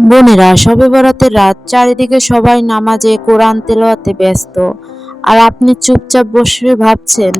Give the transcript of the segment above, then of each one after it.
বোনেরা শবে বরাতের রাত চারিদিকে সবাই নামাজে কোরআন তেলাওয়াতে ব্যস্ত। আর আপনি চুপচাপ বসে ভাবছেন,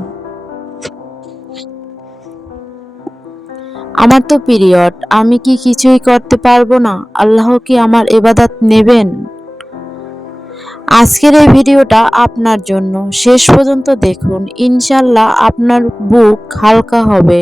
আমার তো পিরিয়ড, আমি কি কিছুই করতে পারব না? আল্লাহ কি আমার এবাদাত নেবেন? আজকের এই ভিডিওটা আপনার জন্য। শেষ পর্যন্ত দেখুন ইনশাল্লাহ আপনার বুক হালকা হবে।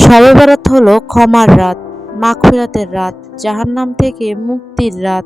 শবে বরাত হলো ক্ষমার রাত, মাগফিরাতের রাত, জাহান্নাম থেকে মুক্তির রাত।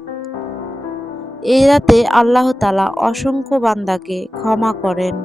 এই রাতে আল্লাহ তালা অসংখ্য বান্দাকে ক্ষমা করেন।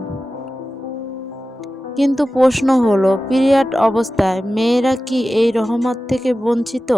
কিন্তু প্রশ্ন হলো, পিরিয়ড অবস্থায় মেয়েরা কি এই রহমত থেকে বঞ্চিত?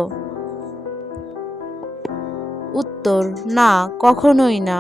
উত্তর, না, কখনোই না।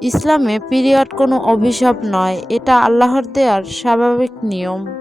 ইসলামে পিরিয়ড কোনো অভিশাপ নয়, এটা আল্লাহর দেয়ার স্বাভাবিক নিয়ম।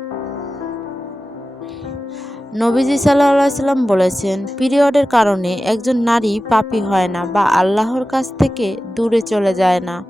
নবীজি সাল্লাহ সাল্লাম বলেছেন, পিরিয়ডের কারণে একজন নারী পাপি হয় না বা আল্লাহর কাছ থেকে দূরে চলে যায় না।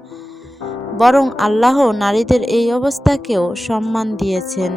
বরং আল্লাহ নারীদের এই অবস্থাকেও সম্মান দিয়েছেন।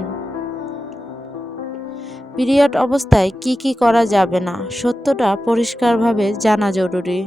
পিরিয়ড অবস্থায় কি কি করা যাবে না, সত্যটা পরিষ্কারভাবে জানা জরুরি।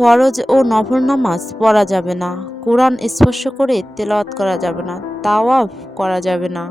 ফরজ ও নফল নামাজ পড়া যাবে না। কোরআন স্পর্শ করে তেলাওয়াত করা যাবে না, তাওয়াফ করা যাবে না।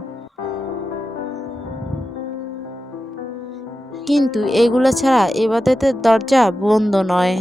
কিন্তু এগুলো ছাড়া এবাদতের দরজা বন্ধ নয়।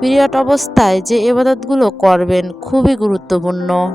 পিরিয়ড অবস্থায় যে এবাদতগুলো করবেন খুবই গুরুত্বপূর্ণ।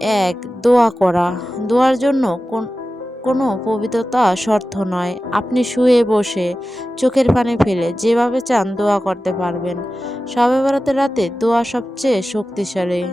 এক, দোয়া করা। দোয়ার জন্য কোন কোনো পবিত্রতা শর্ত নয়। আপনি শুয়ে বসে চোখের পানি ফেলে যেভাবে চান দোয়া করতে পারবেন। সবে বরাতের রাতে দোয়া সবচেয়ে শক্তিশালী।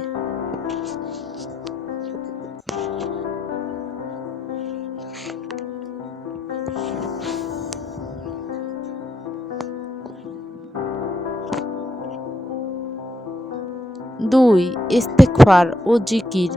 দুই ইস্তেকফার ও জিকির।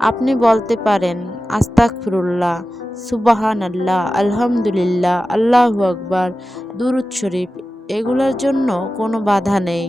আপনি বলতে পারেন আস্তাক আস্তাকফিরুল্লাহ সুবাহান আল্লাহ আলহামদুলিল্লাহ, আল্লাহ আকবর, দুরুদ শরীফ, এগুলোর জন্য কোনো বাধা নেই।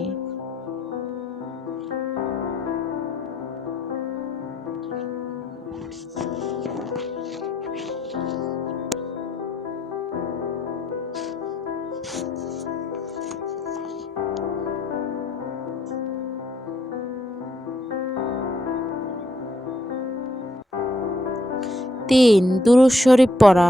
তিন, দুরুদ শরীফ পড়া।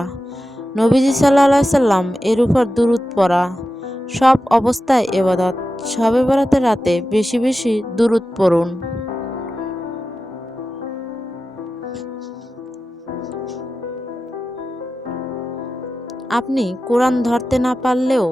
নবীজি সাল্লা সাল্লাম এর উপর দুরুদ পড়া। সব অবস্থায় এবাদত সবে বেড়াতে রাতে বেশি বেশি দুরুদ পড়ুন। আপনি কোরআন ধরতে না পারলেও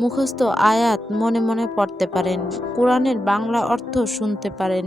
মুখস্থ আয়াত মনে মনে পড়তে পারেন, কোরআনের বাংলা অর্থ শুনতে পারেন,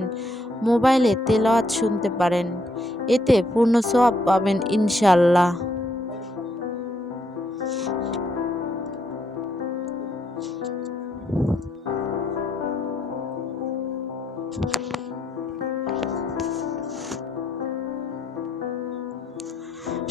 মোবাইলে তেলাওয়াত শুনতে পারেন, এতে পূর্ণ সব পাবেন ইনশাল্লাহ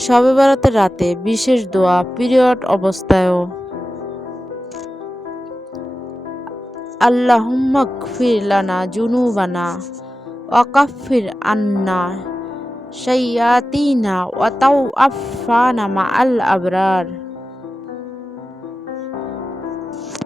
সবে বেড়াতে রাতে বিশেষ দোয়া, পিরিয়ড অবস্থায়ও। আল্লাহুম্মাগফির লানা জুনুবানা ওয়াকাফির আন্না শাইয়াতিনা ওয়া তাওআফানা মাআল আবরার।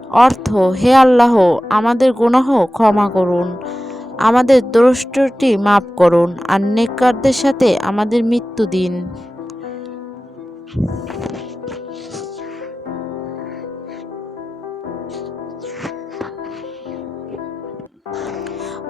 অর্থ, হে আল্লাহ, আমাদের গুনাহ ক্ষমা করুন, আমাদের দ্রষ্টটি মাফ করুন, আর নেককারদের সাথে আমাদের মৃত্যু দিন।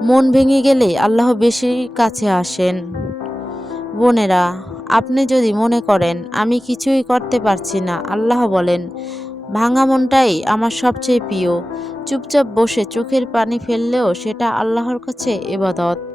মন ভেঙে গেলে আল্লাহ বেশি কাছে আসেন। বোনেরা, আপনি যদি মনে করেন, আমি কিছুই করতে পারছি না আল্লাহ বলেন, ভাঙা মনটাই আমার সবচেয়ে প্রিয়। চুপচাপ বসে চোখের পানি ফেললেও সেটা আল্লাহর কাছে এবাদত।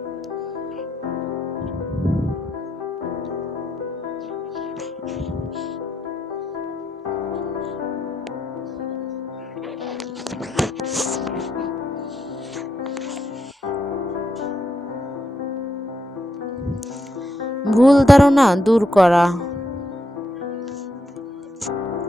ভুল ধারণা দূর করা।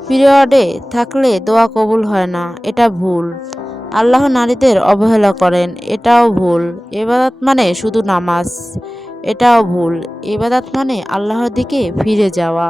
পিরিয়ডে থাকলে দোয়া কবুল হয় না, এটা ভুল। আল্লাহ নারীদের অবহেলা করেন, এটাও ভুল। এবাদাত মানে শুধু নামাজ, এটাও ভুল। এবাদত মানে আল্লাহর দিকে ফিরে যাওয়া।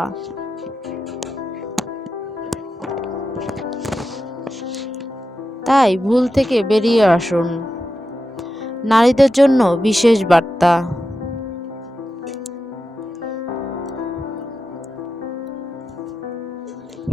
তাই ভুল থেকে বেরিয়ে আসুন। নারীদের জন্য বিশেষ বার্তা।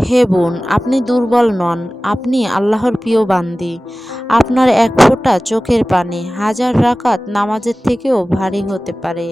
হে বোন, আপনি দুর্বল নন, আপনি আল্লাহর প্রিয় বান্দি। আপনার এক ফোঁটা চোখের পানি, হাজার রাকাত নামাজের থেকেও ভারী হতে পারে।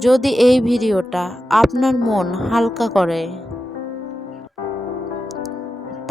যদি এই ভিডিওটা আপনার মন হালকা করে।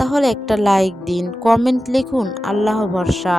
তাহলে একটা লাইক দিন, কমেন্ট লিখুন, আল্লাহ ভরসা।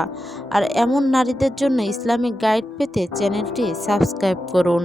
আর এমন নারীদের জন্য ইসলামিক গাইড পেতে চ্যানেলটি সাবস্ক্রাইব করুন।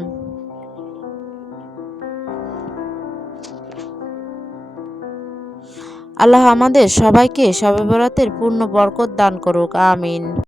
আল্লাহ আমাদের সবাইকে সবে বরাতের পূর্ণ বরকত দান করুক, আমিন।